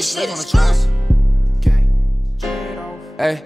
this shit exclusive. Hey.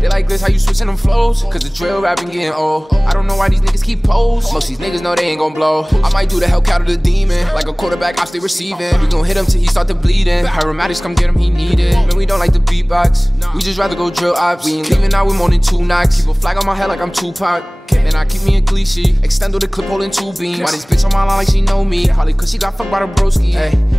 They like this, how you switching them flows? Cause the drill rapping getting old. I don't know why these niggas keep pose. Most these niggas know they ain't gon' blow. I might do the Hellcat of the demon. Like a quarterback, I stay receiving. We gon' hit him till he start to bleeding. Paramedics come get him, he need it. Man, we don't like the beatbox. We just rather go drill ops. We ain't leaving out with more than two knocks. Keep a flag on my head like I'm Tupac. And I keep me in cliche. Extendo the clip holding two beams. Why this bitch on my line like she know me? Probably cause she got fucked by the broski. Hey,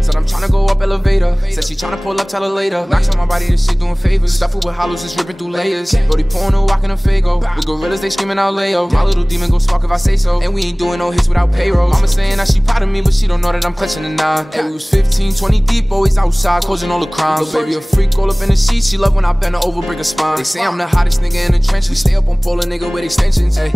said I'm tryna go up elevator. Said she tryna pull up, tell her later. Knocks on my body, this shit doing favors. Stuff it with hollows, it's ripping through layers. Brody pouring a walk in a Faygo. With gorillas, they screaming out Leo. My little demon go spark if I say so. And we ain't doing no hits without payroll. Mama saying that she proud of me, but she don't know that I'm clutching the nine. Hey, we was 15, 20 deep, always outside, causing all the crimes. Little baby a freak, all up in the sheets. She love when I bend her over, break her spine. They say I'm the hottest nigga in the trench. We stay up on pole nigga with extensions. Hey,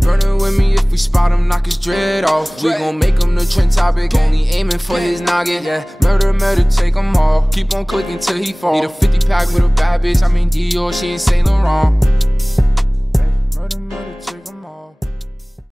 burning with me if we spot him, knock his dread off. We gon' make him the trend topic, only aiming for his noggin. Yeah, murder, murder, take him all. Keep on clicking till he fall. Need a 50 pack with a bad bitch, I mean Dior, she ain't Saint Laurent.